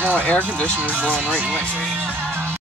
Now my air conditioner's blowing right in my face.